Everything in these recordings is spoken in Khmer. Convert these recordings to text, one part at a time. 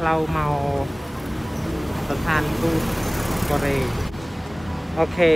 ផ្លូវមកស្ថានទូតកូរ៉េអូខេ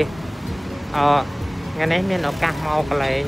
អឺថ្ងៃនេះមានឱកាសមកកន្លែង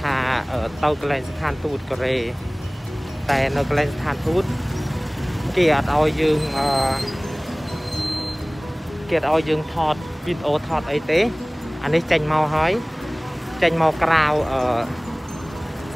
ថាអឺទៅកន្លែងស្ថានទូតកូរ៉េតែនៅកន្លែងស្ថានទូតគេអត់ឲ្យយើងអឺគេអត់ឲ្យយើងថតវីដេអូថតអីទេអានេះចេញមកហើយចេញមកក្រៅអឺ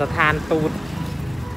ស្ថានទូត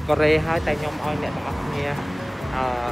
កូរ៉េហើយតែខ្ញុំឲ្យអ្នកទាំងអស់គ្នា អឺ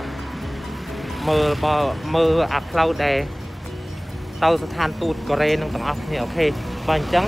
មើលបើមើលអាផ្លូវដែលទៅស្ថានទូតកូរ៉េនឹងទាំងអស់គ្នា okay បើអញ្ចឹង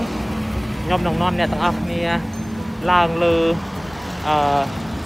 ខ្ញុំនឹងនាំអ្នកទាំងអស់គ្នាឡើងលើអឺ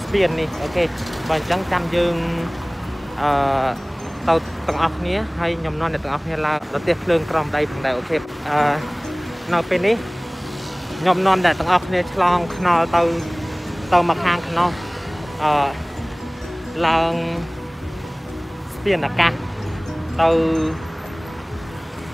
ស្ពាននេះ okay បើអញ្ចឹងចាំយើងអឺទៅទាំងអស់គ្នាហើយខ្ញុំនាំអ្នកទាំងអស់គ្នាឡើងរទេះភ្លើងក្រោមដីផងដែរ okayអឺនៅពេលនេះខ្ញុំនាំអ្នកទាំងអស់គ្នាឆ្លង ខ្នល់ទៅទៅមកខាងខ្នោះអឺ ឡើងស្ពានអាកាសទៅ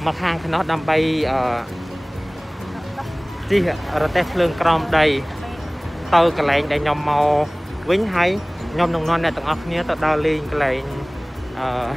មកខាងខ្នោះដើម្បីអឺជិះរទេះភ្លើងក្រោមដី ទៅកន្លែងដែលខ្ញុំមកវិញហើយខ្ញុំនឹងនាំអ្នកទាំងអស់គ្នាទៅដើរលេងកន្លែងអឺ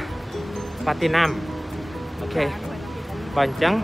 ប៉ាទីណាំអូខេបើអញ្ចឹង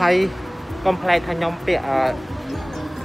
ហើយកុំភ្លែកថាខ្ញុំពាក់អឺ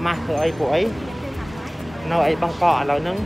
ម៉ាស់ធ្វើអីពួកអីនៅអីបង្កកឥឡូវហ្នឹង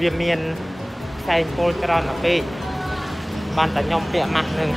វាមានផ្សែងពុលច្រើនណាស់ពេកបានតែខ្ញុំពាក់ម៉ាស់ហ្នឹង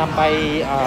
ដើម្បីអឺ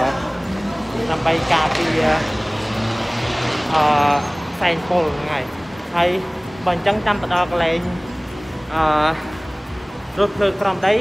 ដើម្បីការពារអឺផ្សែងពុលហ្នឹងហើយហើយបើអញ្ចឹងចាំទៅដល់កន្លែងអឺរថភ្លើងក្រោមដី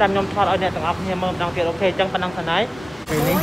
ចាំខ្ញុំថតឲ្យអ្នកទាំងអស់គ្នាមើលម្ដងទៀត okay អញ្ចឹងប៉ុណ្ណឹងសិនហើយពេលនេះ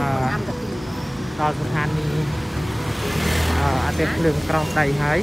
អឺដល់ស្ថានីយ៍អឺរថភ្លើងក្រោមដីហើយ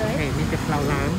okay នេះជាផ្លូវឡើង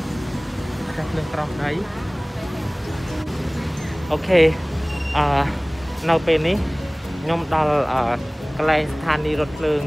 រថភ្លើងក្រោមដី okay អឺនៅពេលនេះខ្ញុំដល់អឺកន្លែងស្ថានីយ៍រថភ្លើង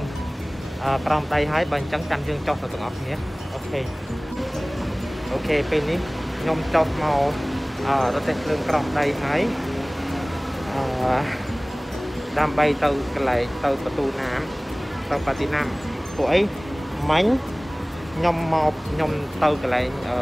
អឺក្រំដីហើយបើអញ្ចឹងចាំយើងចុះទៅទាំងអស់គ្នាអូខេអូខេពេលនេះខ្ញុំចុះមកអឺរទេះភ្លើងក្រំដីហើយអឺដើម្បីទៅកន្លែងទៅបន្ទូណាមទៅប៉ាទីណាមពួកអីមាញ់ ខ្ញុំមកខ្ញុំទៅកន្លែងអឺ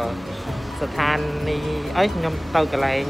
ស្ថានីយ៍អីខ្ញុំទៅកន្លែង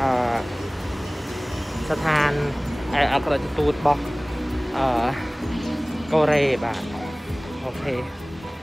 អឺស្ថានអក្សរទូតរបស់អឺកូរ៉េបាទអូខេ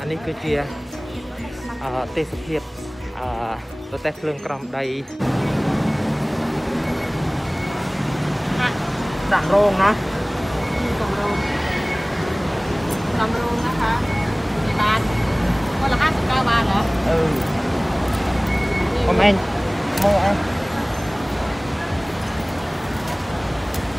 អានេះគឺជាអឺទេសភាពអឺប្រទេសភ្លើងក្រំដីដាក់រោងណា កំរោងកំរោងนะคะกี่บ คนละห้าสิบเก้าบาทเหรอเออผม่ไม่โม่อะ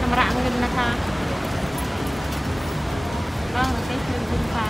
ชำระเงินนะคะต้องได้คืนคุณฟ้า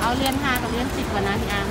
เอาเรียนห้ากับเรียนสิบกว่านะพี่อาร์ม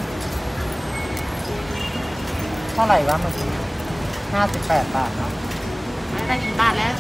เท่าไหร่วะเมื่อกี้ห้าสิบแปดบาทเนาะได้กี่บาทแล้ว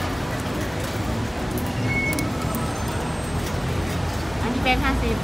บงค์ห้าสิบ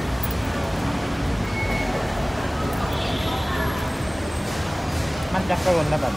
มันจะกระวนแล้แบบ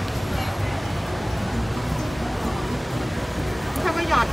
ถ้าก็หยอด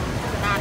กาษ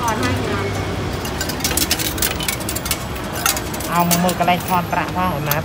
ก่อนให้นเอามือมือกระไรคอนประพ่อของนัด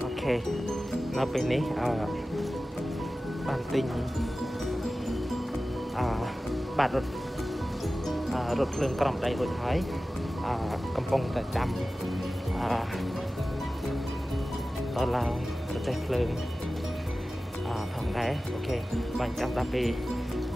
โอเค เราเป็นนี้เอา បានទិញអឺបាតរត់អឺរថភ្លើងក្រំដៃរួចហើយអឺកំពុងតែចាំអឺដល់ឡើងប្រទេសភ្លើងអឺផងដែរអូខេបាញ់ចាំដល់ពេល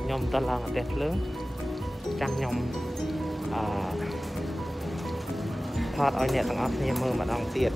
ខ្ញុំដល់ឡើងប្រទេសភ្លើងចាំខ្ញុំអឺថតឲ្យអ្នកទាំងអស់គ្នាមើលម្ដងទៀត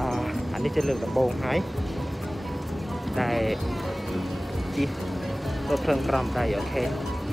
អឺអានេះជាលើកដំបូងហើយ ដែលជិះរថភ្លើងក្រោមដី okay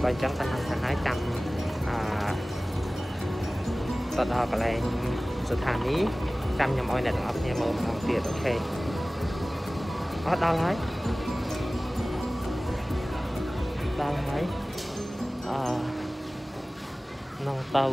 បើអញ្ចឹងតាមខាងហើយចាំអឺទៅដល់កន្លែងស្ថានីយ៍ចាំខ្ញុំឲ្យអ្នកទាំងអស់គ្នាមើលម្ដងទៀត okay អត់ដល់ហើយដល់ហើយអឺនឹងទៅ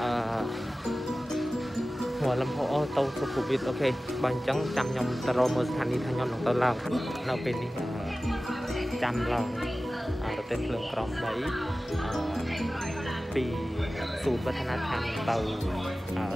អឺ ព្រោះលំហអូតូសុខូវីតអូខេបើអញ្ចឹងចាំខ្ញុំទៅរកមើលស្ថានីយ៍ថាខ្ញុំនឹងទៅឡើងនៅពេលនេះចាំឡើងរទេះភ្លើងក្រម3ពីសូត្រវឌ្ឍនធម៌ទៅ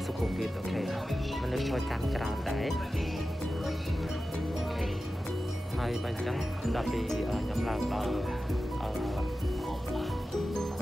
សុខូវីតអូខេមនុស្សចូលចាំច្រើនដែរហើយបើអញ្ចឹងដល់ពេលខ្ញុំឡើងដល់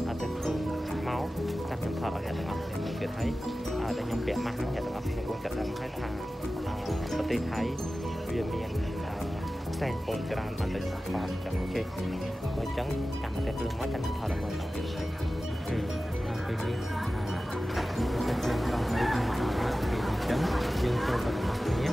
អត់ទេ ភ្លើងមកចាំខ្ញុំថតឲ្យអ្នកទាំងអស់គ្នាមើលទៀតហើយអឺដែលខ្ញុំពាក់ម៉ាស់ហ្នឹងអ្នកទាំងអស់គ្នាគួរจะដឹងហើយថាអឺប្រទេសថៃវាមានអឺផ្សែងពុនច្រើនអត់ទៅថតអញ្ចឹងអូខេបើអញ្ចឹងចាំតែភ្លើងមកចាំខ្ញុំថតឲ្យមើលដល់ទៀតហើយ Ừ, à, cái cái à, cái cái trong đây thì nó thì chấm dương cho vào mặt nhé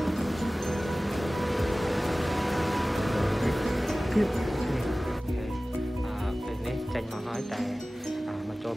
à,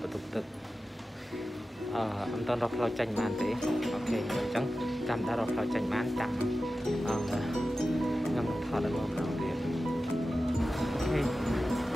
à, mà cho vào tục thực à, anh ta đọc lo chanh màn thế ok chẳng chăm ta đọc lo chanh màn chăm à, ngâm thọ được một đầu tiên ok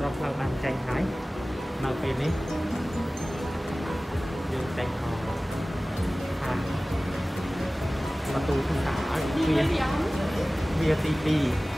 đọc lo đang chanh hái nào cái này យើងតែងមកខាងប្រទូទី3ឲ្យវាវាទី2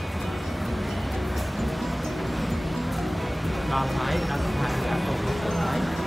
ដល់ហើយដល់ស្ថានភាពទៅទៅហើយពេលយើ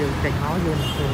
យើងចេញមកយើងធ្វើ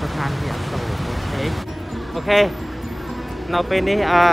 ស្ថានភាពអសូរអូខេអូខេនៅពេលនេះអឺ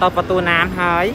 ទៅប្រตูណាមហើយ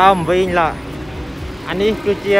ដើមវិញឡើអានេះគឺជា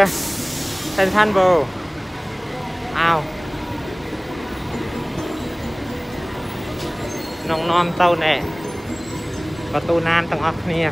Central World អោនងនាំទៅណែប្រទូណាមទាំងអស់គ្នា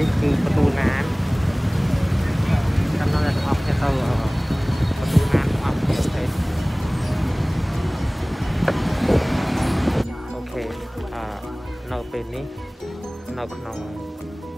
នេះគឺប្រទូណានតាមនៅតែអស់ទៅប្រទូណានអស់ទៀតទេអូខេអឺនៅពេលនេះនៅក្នុង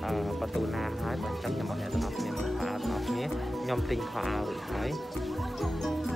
អឺប្រទូណានហើយបើចឹងខ្ញុំអរអ្នកទាំងអស់គ្នាបងប្អូនទាំងអស់គ្នាខ្ញុំទិញខោអាវរួចហើយ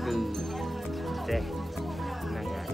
គឺចេះហ្នឹងហើយ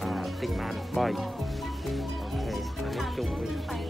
អឺទិញបាន3អូខេអានេះជុំវិញ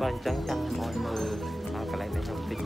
បើអញ្ចឹងចាំមកមើលឲ្យកន្លែងដែលខ្ញុំទិញ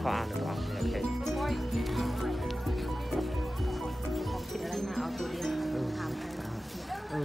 ខោអាវនៅបងប្អូនអូខេ ผมคิดอะไรมาเอาตัวเดียวทำให้ អឺ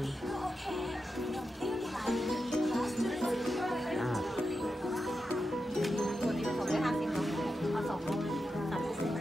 អា ตัวนี้ผมได้ห้าสิบเอาสองโลตัดสิบไป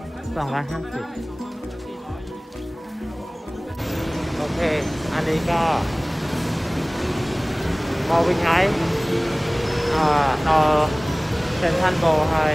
250 okay អានេះក៏មកវិញហើយអឺដល់ Central World ហើយ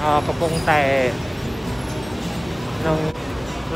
អឺកំពុងតែនឹង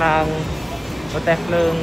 ឡើងប្រទេសភ្លើង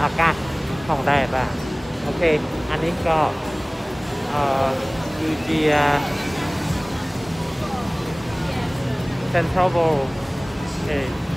អាកាសផងដែរបាទអូខេអានេះក៏អឺគឺជា Central World okay นี่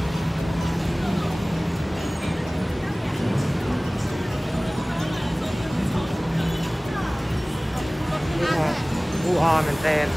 กูออเหมือนเต้น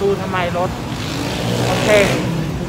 ดูทำไมรถ โอเค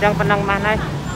ยังพลังมาไห้